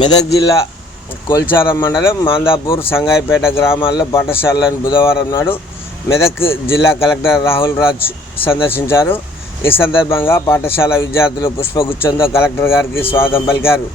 మెదక్ జిల్లా కొల్చారం మండలం మాందాపూర్ సంగాయిపేట గ్రామాల్లో పాఠశాలను బుధవారం నాడు మెదక్ జిల్లా కలెక్టర్ రాహుల్ రాజ్ సందర్శించారు. ఈ సందర్భంగా పాఠశాల విద్యార్థులు పుష్పగుచ్చంతో కలెక్టర్ గారికి స్వాగతం పలికారు.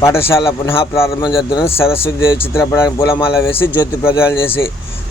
పాఠశాల పునః ప్రారంభం జరుగుతున్న సరస్వతి చిత్రపటానికి పూలమాల వేసి జ్యోతి ప్రజ్వలన చేసి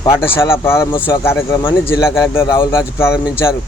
పాఠశాల ప్రారంభోత్సవ కార్యక్రమాన్ని జిల్లా కలెక్టర్ రాహుల్ రాజ్ ప్రారంభించారు.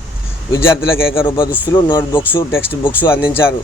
విద్యార్థులకు ఏకరూప దుస్తులు నోట్బుక్స్ టెక్స్ట్ బుక్స్ అందించారు.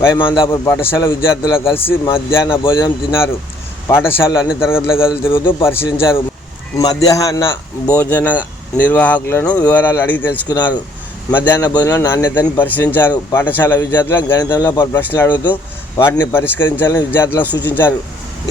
వైమాందాపూర్ పాఠశాల విద్యార్థులు కలిసి మధ్యాహ్న భోజనం తిన్నారు. పాఠశాలలో అన్ని తరగతుల గదులు తిరుగుతూ పరిశీలించారు. మధ్యాహ్న భోజన నిర్వాహకులను వివరాలు అడిగి తెలుసుకున్నారు. మధ్యాహ్న భోజనం నాణ్యతను పరిశీలించారు. పాఠశాల విద్యార్థుల గణితంలో పలు ప్రశ్నలు అడుగుతూ వాటిని పరిష్కరించాలని విద్యార్థులకు సూచించారు.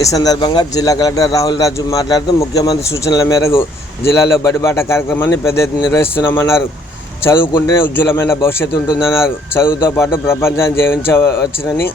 ఈ సందర్భంగా జిల్లా కలెక్టర్ రాహుల్ రాజు మాట్లాడుతూ ముఖ్యమంత్రి సూచనల మేరకు జిల్లాలో బడిబాట కార్యక్రమాన్ని పెద్ద ఎత్తున నిర్వహిస్తున్నామన్నారు. చదువుకుంటేనే ఉజ్వలమైన భవిష్యత్తు ఉంటుందన్నారు. చదువుతో పాటు ప్రపంచాన్ని జీవించవచ్చునని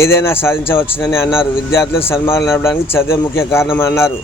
ఏదైనా సాధించవచ్చునని అన్నారు. విద్యార్థులు సన్మానాలు నడవడానికి చదివే ముఖ్య కారణం అన్నారు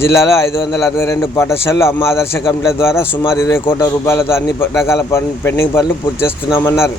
జిల్లాలో ఐదు వందల అరవై రెండు పాఠశాలలు అమ్మ ఆదర్శ కమిటీల ద్వారా సుమారు ఇరవై కోట్ల రూపాయలతో అన్ని రకాల పెండింగ్ పనులు పూర్తి చేస్తున్నామన్నారు.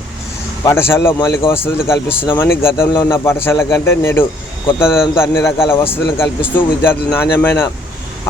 పాఠశాలలో మౌలిక వసతులు కల్పిస్తున్నామని గతంలో ఉన్న పాఠశాల కంటే నేడు కొత్తదంతా అన్ని రకాల వసతులను కల్పిస్తూ విద్యార్థులు నాణ్యమైన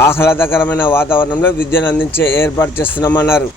ఆహ్లాదకరమైన వాతావరణంలో విద్యను అందించే ఏర్పాటు చేస్తున్నామన్నారు.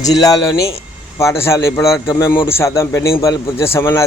జిల్లాలోని పాఠశాలలు ఇప్పటివరకు తొంభై మూడు శాతం పెండింగ్ పనులు పూర్తి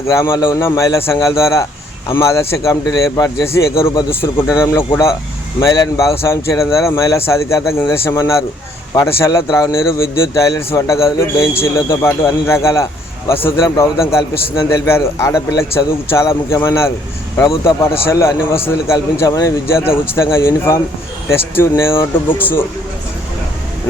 గ్రామాల్లో ఉన్న మహిళా సంఘాల ద్వారా అమ్మ ఆదర్శ కమిటీలు ఏర్పాటు చేసి ఏకరూప దుస్తులు కుట్టడంలో కూడా మహిళలను భాగస్వామ్యం చేయడం ద్వారా మహిళా సాధికారత నిదర్శనమన్నారు. పాఠశాలలో త్రాగునీరు విద్యుత్ టాయిలెట్స్ వంటగదులు బెంచీలతో పాటు అన్ని రకాల వసతులను ప్రభుత్వం కల్పిస్తుందని తెలిపారు. ఆడపిల్లలకు చదువుకు చాలా ముఖ్యమన్నారు. ప్రభుత్వ పాఠశాలలో అన్ని వసతులు కల్పించామని విద్యార్థులకు ఉచితంగా యూనిఫామ్ టెస్ట్ నోట్ బుక్స్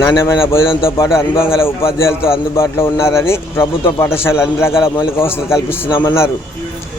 నాణ్యమైన భోజనంతో పాటు అనుభవం గల ఉపాధ్యాయులతో అందుబాటులో ఉన్నారని ప్రభుత్వ పాఠశాల అన్ని రకాల మౌలిక వసతులు కల్పిస్తున్నామన్నారు.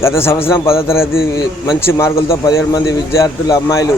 గత సంవత్సరం పదో తరగతి మంచి మార్కులతో పదిహేడు మంది విద్యార్థులు అమ్మాయిలు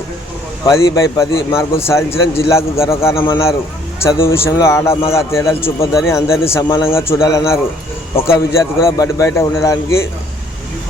పది బై పది మార్కులు సాధించడం జిల్లాకు గర్వకారణమన్నారు. చదువు విషయంలో ఆడ మగ తేడాలు చూపొద్దని అందరినీ సమానంగా చూడాలన్నారు. ఒక విద్యార్థి కూడా బడి బయట ఉండడానికి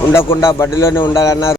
ఉండకుండా బడిలోనే ఉండాలన్నారు.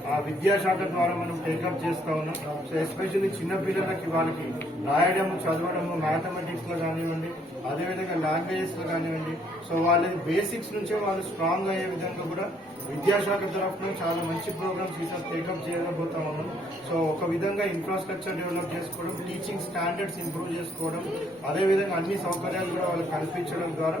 విద్యాశాఖ ద్వారా మనం టేకప్ చేస్తా ఉన్నాం. సో ఎస్పెషల్లీ చిన్న పిల్లలకి వాళ్ళకి రాయడము చదవడము మ్యాథమెటిక్స్లో కానివ్వండి అదేవిధంగా లాంగ్వేజెస్లో కానివ్వండి. సో వాళ్ళ బేసిక్స్ నుంచే వాళ్ళు స్ట్రాంగ్ అయ్యే విధంగా కూడా విద్యాశాఖ తరఫున చాలా మంచి ప్రోగ్రామ్స్ ఈసారి టేకప్ చేయబోతా ఉన్నాం. సో ఒక విధంగా ఇన్ఫ్రాస్ట్రక్చర్ డెవలప్ చేసుకోవడం టీచింగ్ స్టాండర్డ్స్ ఇంప్రూవ్ చేసుకోవడం అదేవిధంగా అన్ని సౌకర్యాలు కూడా వాళ్ళకి కల్పించడం ద్వారా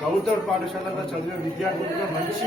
ప్రభుత్వ పాఠశాలలో చదివే విద్యార్థులు కూడా మంచి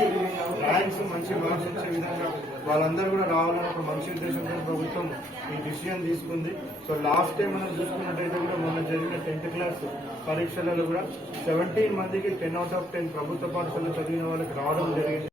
ర్యాంక్స్ మంచి మార్క్స్ వచ్చే విధంగా వాళ్ళందరూ కూడా రావాలని ఒక మంచి ఉద్దేశంతో ప్రభుత్వం ఈ డిసిజన్ తీసుకుంది. సో లాస్ట్ టైం మనం చూసుకున్నట్టయితే కూడా మొన్న జరిగిన టెన్త్ క్లాస్ పరీక్షలలో కూడా సెవెంటీన్ మందికి టెన్ అవుట్ ఆఫ్ టెన్ ప్రభుత్వ పాఠశాలలో చదివిన వాళ్ళకి రావడం జరిగింది.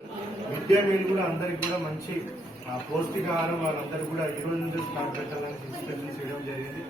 విద్యా వీళ్ళు కూడా అందరికి కూడా మంచి ఆ, పౌష్టికాహారం వాళ్ళందరూ కూడా ఈ రోజు నుంచి స్టార్ట్ పెట్టాలని ఇన్స్పెక్షన్ చేయడం జరిగింది.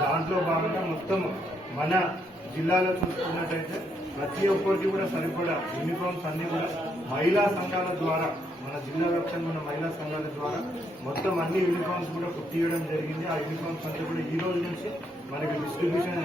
దాంట్లో భాగంగా మొత్తం మన జిల్లాలో చూసుకున్నట్టయితే ప్రతి ఒక్కరికి కూడా సరిపడా యూనిఫామ్స్ అన్ని కూడా మహిళా సంఘాల ద్వారా మన జిల్లా వ్యాప్తంగా ఉన్న మహిళా సంఘాల ద్వారా మొత్తం అన్ని యూనిఫామ్స్ కూడా కుట్టియడం జరిగింది. ఆ యూనిఫామ్స్ అంతా కూడా ఈ రోజు నుంచి మనకి డిస్ట్రిబ్యూషన్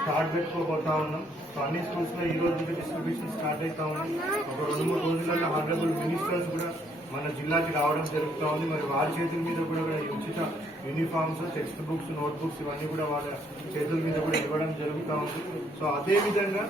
స్టార్ట్ పెట్టుకోబోతా ఉన్నాం. సో అన్ని స్కూల్స్లో ఈ రోజు నుంచి డిస్ట్రిబ్యూషన్ స్టార్ట్ అవుతా ఉంది. ఒక రెండు మూడు రోజులలో హానరబుల్ మినిస్టర్స్ కూడా మన జిల్లాకి రావడం జరుగుతూ ఉంది. మరి వారి చేతుల మీద కూడా కూడా ఉచిత యూనిఫామ్స్ టెక్స్ట్ బుక్స్ నోట్బుక్స్ ఇవన్నీ కూడా వాళ్ళ చేతుల మీద కూడా ఇవ్వడం జరుగుతూ ఉంది. సో అదే విధంగా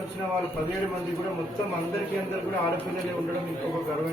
వచ్చిన వాళ్ళు పదిహేడు మంది కూడా మొత్తం అందరికీ అందరు కూడా ఆడపిల్లలే ఉండడం ఇంకొక గర్వ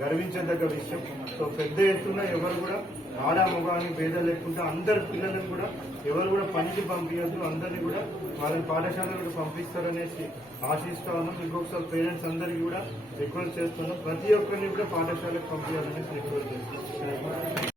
గర్వించదగ్గ విషయం. సో పెద్ద ఎత్తున ఎవరు కూడా ఆడ మగ పేద భేదం లేకుండా అందరు పిల్లలను కూడా ఎవరు కూడా పనికి పంపించద్దు అందరినీ కూడా వాళ్ళని పాఠశాలకు పంపిస్తారనేసి ఆశిస్తా ఉన్నాం ఇంకొకసారి పేరెంట్స్ అందరికీ కూడా రిక్వెస్ట్ చేస్తున్నాం. ప్రతి ఒక్కరిని కూడా పాఠశాలకు పంపించాలనేసి రిక్వెస్ట్ చేస్తున్నాం.